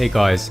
Hey guys,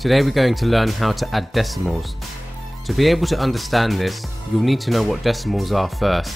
today we're going to learn how to add decimals. To be able to understand this, you'll need to know what decimals are first.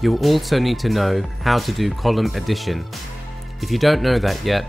You'll also need to know how to do column addition. If you don't know that yet,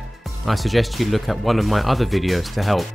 I suggest you look at one of my other videos to help.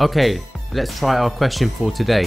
Okay, let's try our question for today.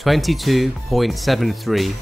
22.73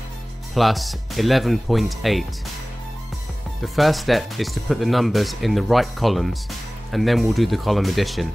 plus 11.8. The first step is to put the numbers in the right columns and then we'll do the column addition.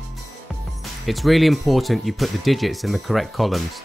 It's really important you put the digits in the correct columns.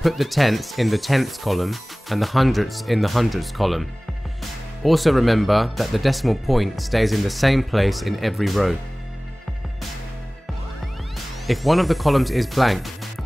Put the tenths in the tenths column and the hundredths in the hundredths column. Also remember that the decimal point stays in the same place in every row. If one of the columns is blank,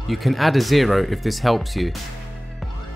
you can add a zero if this helps you.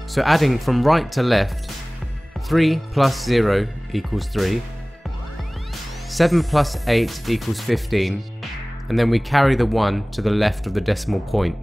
So adding from right to left, 3 plus 0 equals 3, 7 plus 8 equals 15, and then we carry the 1 to the left of the decimal point.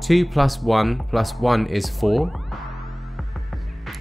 2 plus 1 plus 1 is 4.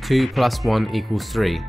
2 plus 1 equals 3.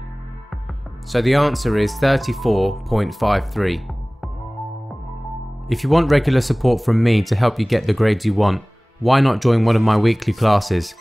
So the answer is 34.53. If you want regular support from me to help you get the grades you want, why not join one of my weekly classes?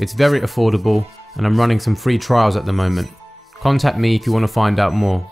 It's very affordable and I'm running some free trials at the moment. Contact me if you want to find out more.